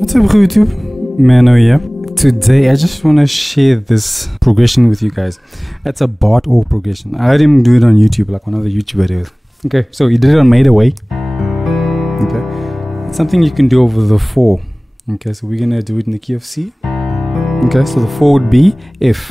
up YouTube? Mano here. Today I just want to share this progression with you guys. It's a Bart Orr progression. I heard him do it on YouTube, like one of the YouTube videos. Okay, so he did it on Made A Way. Okay, it's something you can do over the four. Okay, so we're gonna do it in the key of C. Okay, so the four would be F.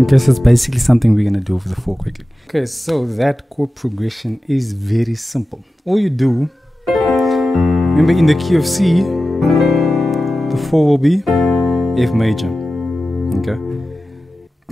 Okay, so it's basically something we're gonna do over the four quickly. Okay, so that chord progression is very simple. All you do, remember in the key of C, the four will be F major. Okay.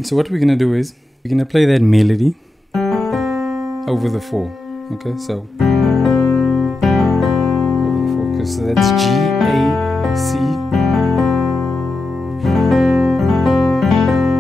So what we're gonna do is we're gonna play that melody over the four. Okay, so four. So that's G A C.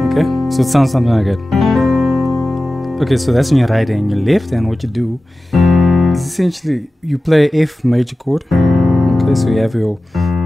Okay, so it sounds something like that. Okay, so that's on your right hand. Your left and what you do is essentially you play F major chord. Okay, so you have your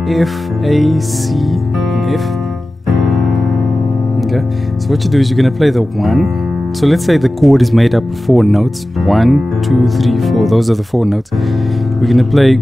F, A, C, and F. Okay, so what you do is you're gonna play the one. So let's say the chord is made up of four notes. One, two, three, four. Those are the four notes. We're gonna play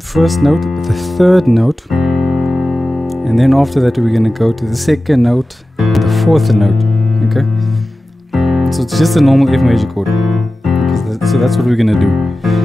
first note, the third note, and then after that we're gonna go to the second note, the fourth note. Okay, so it's just a normal F major chord. So that's what we're gonna do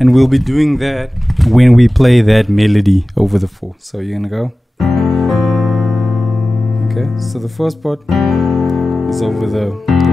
and we'll be doing that when we play that melody over the four. So you're gonna go? Okay so the first part is over the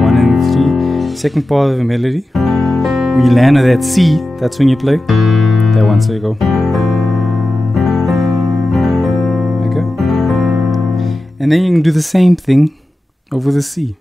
one and three. Second part of the melody when you land on that C that's when you play that one. So you go. Okay. And then you can do the same thing over the C.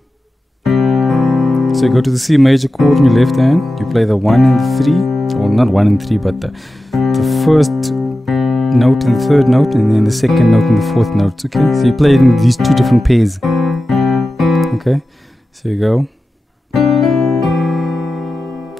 So you go to the C major chord in your left hand you play the one and three or not one and three, but the, the first note and the third note, and then the second note and the fourth note. Okay, so you play it in these two different pairs. Okay, so you go,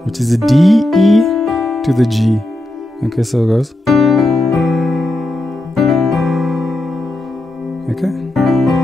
which is a D E to the G. Okay, so it goes. Okay,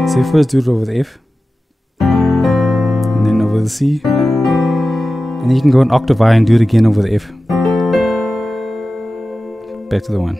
so you first do it over the F, and then over the C, and then you can go an octave higher and do it again over the F back to the one.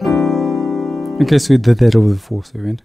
Okay, so we did that over the four, went.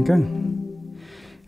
Okay.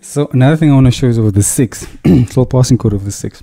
So another thing I want to show is over the six. Slow passing chord over the six.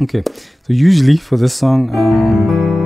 Okay, so usually for this song, um,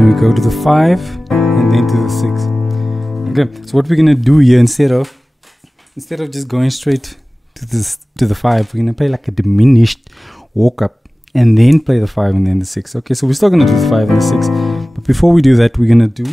then we go to the 5 and then to the 6 okay so what we're gonna do here instead of instead of just going straight to this to the 5 we're gonna play like a diminished walk up and then play the 5 and then the 6 okay so we're still gonna do the 5 and the 6 but before we do that we're gonna do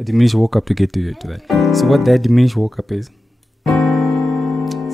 a diminished walk up to get to, to that. So what that diminished walk up is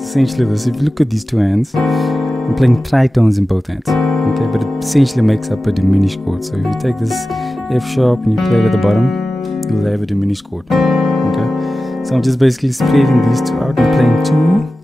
essentially this. If you look at these two hands I'm playing tritones in both hands okay but it essentially makes up a diminished chord. So if you take this F sharp and you play it at the bottom you'll have a diminished chord okay? So I'm just basically spreading these two out and playing two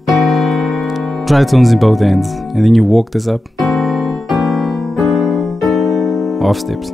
tritones in both ends. and then you walk this up. Half steps.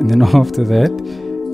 And then after that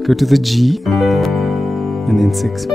go to the G and then 6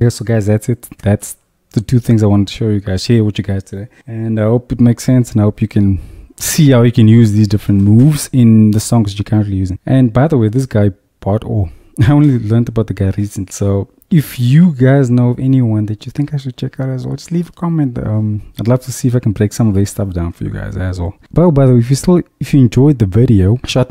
yeah so guys that's it. That's the two things i wanted to show you guys share with you guys today. And i hope it makes sense and i hope you can see how you can use these different moves in the songs you're currently using. And by the way this guy Bart Orr i only learned about the guy recently so if you guys know of anyone that you think I should check out as well, just leave a comment. Um, I'd love to see if I can break some of their stuff down for you guys as well. But by the way, if you still if you enjoyed the video, I shot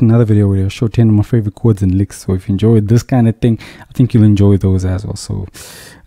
another video where I showed 10 of my favorite chords and licks. So if you enjoyed this kind of thing, I think you'll enjoy those as well. So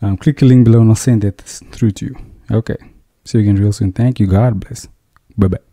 um, click the link below and I'll send that through to you. Okay. See you again real soon. Thank you. God bless. Bye bye.